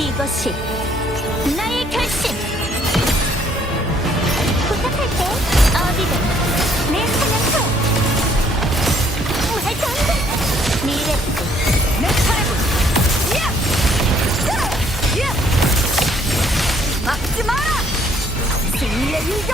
이것이 나의 결심. 부탁할게. 어디든 내 사냥터. 돼. 미래 내 차례군. 야! 야! 야! 막지 마라. 승리의 일격.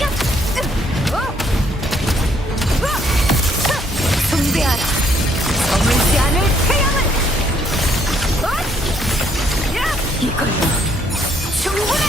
야! 어? 어? 하! 숭배하라. 이걸로 충분해.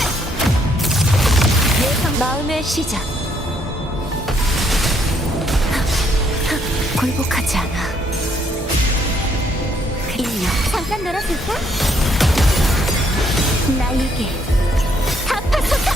예상 마음의 시작. 굴복하지 않아. 인력 잠깐 놀아줄까? 나에게 타파소사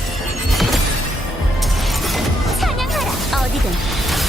찬양하라 어디든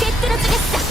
꿰뚫어주겠어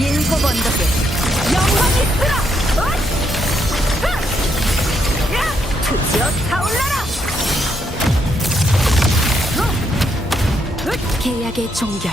일곱 언덕에 영광이. 야! 드디어 타올라라. 계약의 종결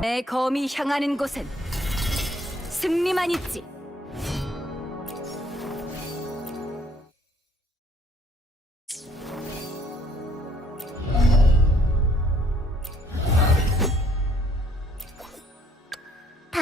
내 검이 향하는 곳엔 승리만 있지.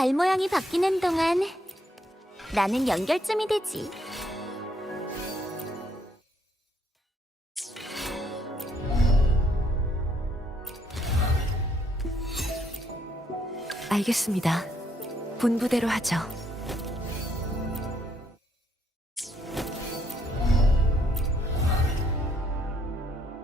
발 모양이 바뀌는 동안 나는 연결점이 되지. 알겠습니다. 분부대로 하죠.